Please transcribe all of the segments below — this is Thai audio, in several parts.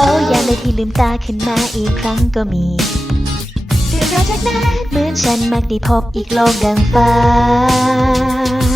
โอ้ยามใดที่ลืมตาขึ้นมาอีกครั้งก็มีเรื่องราวจากนั้นเหมือนฉันมักได้พบอีกโลกดังฝั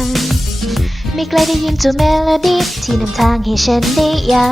นไม่ไกลได้ยินจูเมโลดี้ที่นำทางให้ฉันได้ยา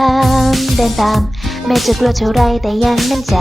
มเดินตาม แม้จะกลัวเท่าไรแต่ยังมั่นใจ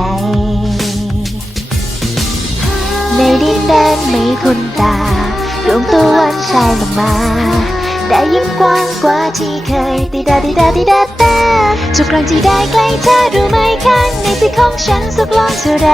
ในดินแดนไม่คุ้นตาดวงตะวันชายลงมา ได้ยิ่งกว้างกว่าที่เคยติดาติดาติดาตา ทุกครั้งที่ได้ใกล้เธอรู้ไหมข้างในใจของฉันสุขล้นเท่าไร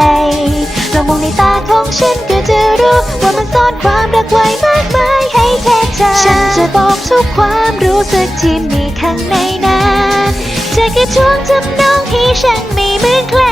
ลองมองในตาของฉันก็จะรู้ว่ามันซ่อนความรักไว้มากมายให้แค่เธอ ฉันจะบอกทุกความรู้สึกที่มีข้างในนั้นจะแค่ช่วงจำนองที่ฉันไม่เหมือนใคร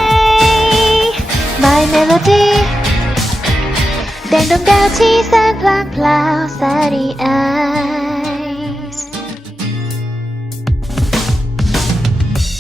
My Melody แดงดวงดาวที่แสนพลางพลาวสารีอส์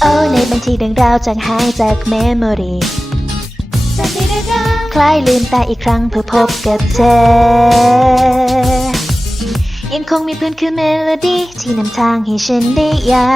อ้ในบางทีดังดาวจางหายจากเมมโมรีคล้ายลืมตาอีกครั้งเพื่อพบกับเธอ ยังคงมีเพื่อนคือเมโลดี้ที่นำทางให้ฉันได้ยา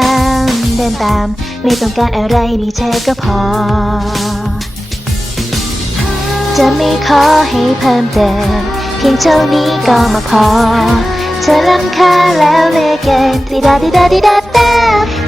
มเดินตาม ไม่ต้องการอะไรมีเธอก็พอ จะไม่ขอให้เพิ่มเติม เพียงเท่านี้ก็มาพอ เธอล้ำค่าแล้วเลือเกินติดาติดาติดาตา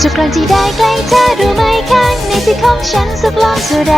ทุกครั้งที่ได้ใกล้เธอรู้ไหมข้างในใจของฉันสุขล้อมเท่าไร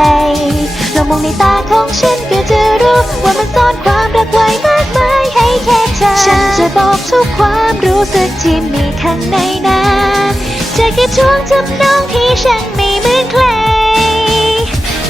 ลองมองในตาของฉันก็จะรู้ว่ามันซ่อนความรักไว้มากมายให้แค่เธอ ฉันจะบอกทุกความรู้สึกที่มีข้างในนั้นจะแค่ช่วงจำนองที่ฉันไม่เหมือนใคร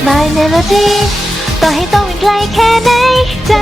My Melody ต่อให้ต้องวิ่งไกลแค่ไหนจะ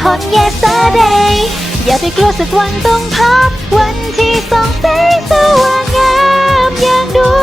พ้น yesterday อย่าไปกลัวสักวันต้องพบวันที่สองแสงสว่างงามอย่างดว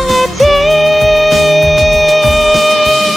งอาทิ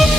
ตย์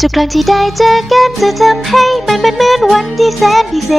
ทุกครั้งที่ได้เจอกันจะทำให้มันเป็นเหมือนวันที่แสนพิเศ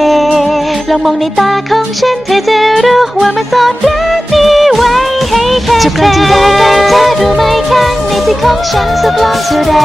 ษ ลองมองในตาของฉันเธอจะรู้ว่ามันซ่อนรักนี้ ฉันสุขล้อมเท่าไร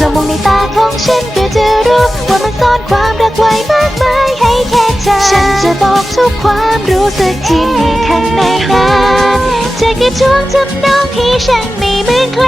ลองมองในตาของฉันก็จะรู้ ว่ามันซ่อนความรักไว้มากมายให้แค่เธอ ฉันจะบอกทุกความรู้สึกที่มีข้างในนั้นจะแค่ช่วงจำนองที่ฉันไม่เหมือนใคร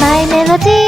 My Melody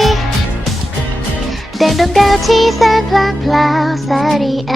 แดงดวงดาวที่แสนพลางพลาวสารีไอ